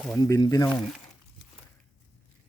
ขอนบินพี่น้อง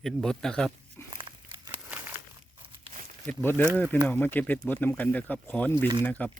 เห็ดบดนะครับเห็ดบดเด้อพี่น้องมาเก็บเห็ดบดน้ำกันเด้อครับ ขอนบินนะครับ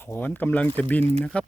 ขอนกำลังจะบินนะครับ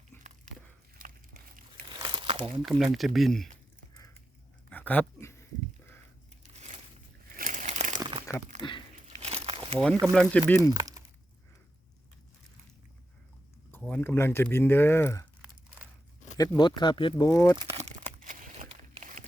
ขอนกำลังจะบินนะครับครับ ขอนกำลังจะบิน ขอนกำลังจะบินเด้อเฮ็ดบดครับเฮ็ดบด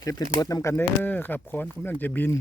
ก็บเฮ็ดบดน้ำกันเด้อครับขอนกำลังจะบิน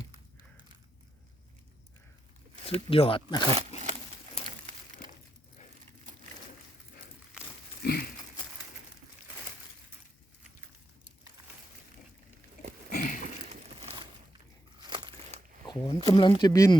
สุดยอดนะครับขนกำลังจะบิน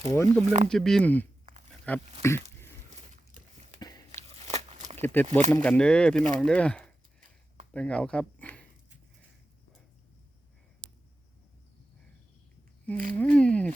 ขนกำลังจะบินนะครับเก็บเป็ดบดน้ำกันเด้อพี่น้องเด้อไปเหงาครับอืม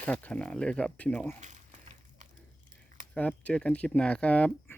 คักขนาดเลยครับพี่น้อง ครับเจอกันคลิปหน้าครับ